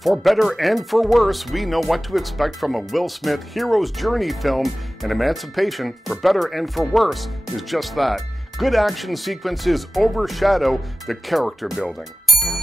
For better and for worse, we know what to expect from a Will Smith hero's journey film, and Emancipation, for better and for worse, is just that. Good action sequences overshadow the character building.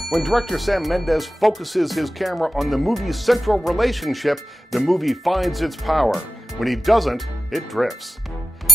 When director Sam Mendes focuses his camera on the movie's central relationship, the movie finds its power. When he doesn't, it drifts.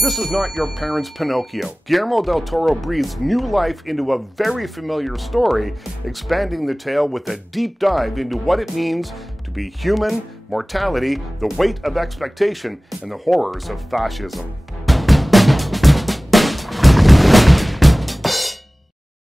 This is not your parents' Pinocchio. Guillermo del Toro breathes new life into a very familiar story, expanding the tale with a deep dive into what it means to be human, mortality, the weight of expectation, and the horrors of fascism.